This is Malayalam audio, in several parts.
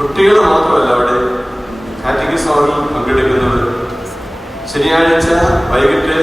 കുട്ടികൾ മാത്രമല്ല അവിടെ കാറ്റഗിസോണിൽ പങ്കെടുക്കുന്നത്. ശനിയാഴ്ച വൈകിട്ട്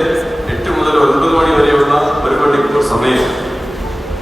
എട്ട് മുതൽ ഒൻപത് മണി വരെയുള്ള ഒരു മണിക്കൂർ സമയം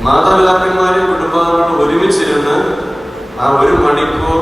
മാതാപിതാക്കന്മാരും കുടുംബാംഗങ്ങളും ഒരുമിച്ചിരുന്ന് ആ ഒരു മണിക്കൂർ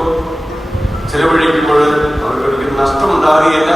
ചെലവഴിക്കുമ്പോൾ അവർക്ക് നഷ്ടമുണ്ടാകുകയില്ല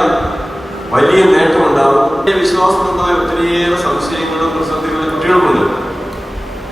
വലിയ നേട്ടമുണ്ടാകും ഈ വിശ്വാസപരമായ ഒത്തിരിയേറെ സംശയങ്ങളും പ്രസക്തികളും കുട്ടികൾക്കുണ്ട്.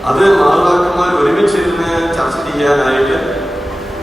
അത് മാതാപിതാക്കന്മാർ ഒരുമിച്ചിരുന്ന് ചർച്ച ചെയ്യാനായിട്ട്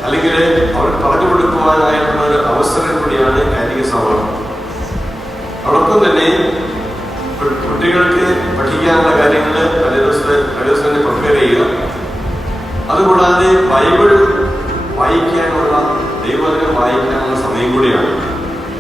അല്ലെങ്കിൽ അവർക്ക് പറഞ്ഞു കൊടുക്കുവാനായിട്ടുള്ള ഒരു അവസരം കൂടിയാണ് കാലിക സഭകൾ അതോടൊപ്പം തന്നെ കുട്ടികൾക്ക് പഠിക്കാനുള്ള കാര്യങ്ങൾ തലേ ദിവസം പ്രിപ്പയർ ചെയ്യുക. അതുകൂടാതെ ബൈബിൾ വായിക്കാനുള്ള ദൈവത്തിനെ വായിക്കാനുള്ള സമയം കൂടിയാണ്.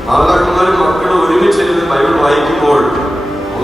മാതാപിതാക്കന്മാരും മക്കളും ഒരുമിച്ചിരുന്ന് ബൈബിൾ വായിക്കുമ്പോൾ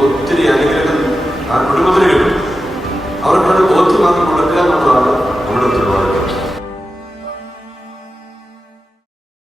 ഒത്തിരി അനുഗ്രഹം ആ കുടുംബത്തിന് കിട്ടും.